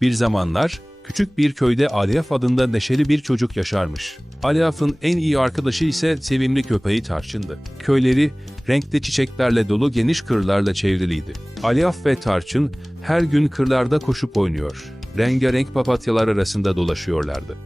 Bir zamanlar küçük bir köyde Alyaf adında neşeli bir çocuk yaşarmış. Alyaf'ın en iyi arkadaşı ise sevimli köpeği Tarçın'dı. Köyleri renkli çiçeklerle dolu geniş kırlarla çevriliydi. Alyaf ve Tarçın her gün kırlarda koşup oynuyor. Rengarenk papatyalar arasında dolaşıyorlardı.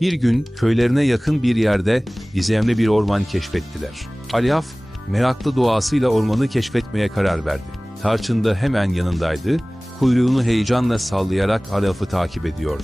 Bir gün köylerine yakın bir yerde gizemli bir orman keşfettiler. Alyaf, meraklı doğasıyla ormanı keşfetmeye karar verdi. Tarçın da hemen yanındaydı, kuyruğunu heyecanla sallayarak Alyaf'ı takip ediyordu.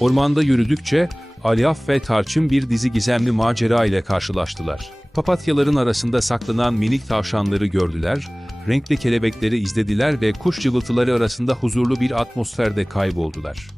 Ormanda yürüdükçe Alyaf ve Tarçın bir dizi gizemli macera ile karşılaştılar. Papatyaların arasında saklanan minik tavşanları gördüler, renkli kelebekleri izlediler ve kuş cıvıltıları arasında huzurlu bir atmosferde kayboldular.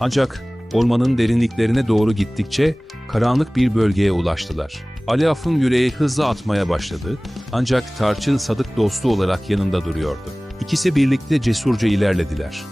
Ancak ormanın derinliklerine doğru gittikçe karanlık bir bölgeye ulaştılar. Alyaf'ın yüreği hızla atmaya başladı ancak Tarçın sadık dostu olarak yanında duruyordu. İkisi birlikte cesurca ilerlediler.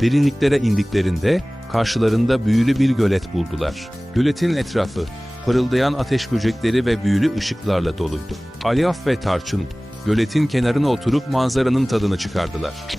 Derinliklere indiklerinde karşılarında büyülü bir gölet buldular. Göletin etrafı parıldayan ateş böcekleri ve büyülü ışıklarla doluydu. Alyaf ve Tarçın göletin kenarına oturup manzaranın tadını çıkardılar.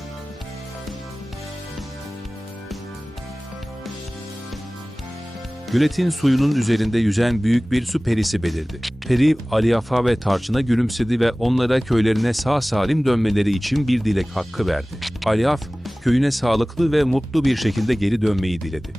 Göletin suyunun üzerinde yüzen büyük bir su perisi belirdi. Peri, Alyafa ve Tarçın'a gülümsedi ve onlara köylerine sağ salim dönmeleri için bir dilek hakkı verdi. Alyaf, köyüne sağlıklı ve mutlu bir şekilde geri dönmeyi diledi.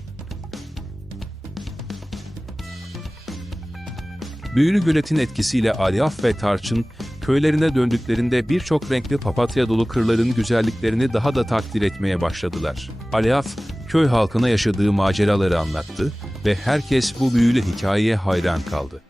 Büyülü göletin etkisiyle Alyaf ve Tarçın, köylerine döndüklerinde birçok renkli papatya dolu kırların güzelliklerini daha da takdir etmeye başladılar. Alyaf, köy halkına yaşadığı maceraları anlattı ve herkes bu büyülü hikayeye hayran kaldı.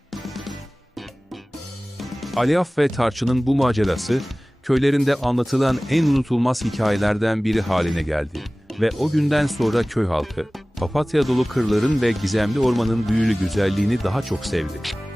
Alyaf ve Tarçın'ın bu macerası, köylerinde anlatılan en unutulmaz hikayelerden biri haline geldi ve o günden sonra köy halkı, papatya dolu kırların ve gizemli ormanın büyülü güzelliğini daha çok sevdi.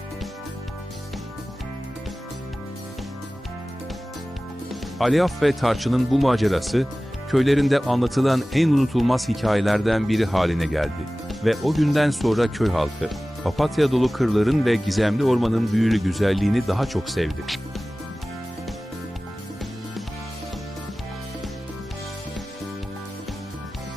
Alyaf ve Tarçın'ın bu macerası, köylerinde anlatılan en unutulmaz hikayelerden biri haline geldi ve o günden sonra köy halkı, papatya dolu kırların ve gizemli ormanın büyülü güzelliğini daha çok sevdi.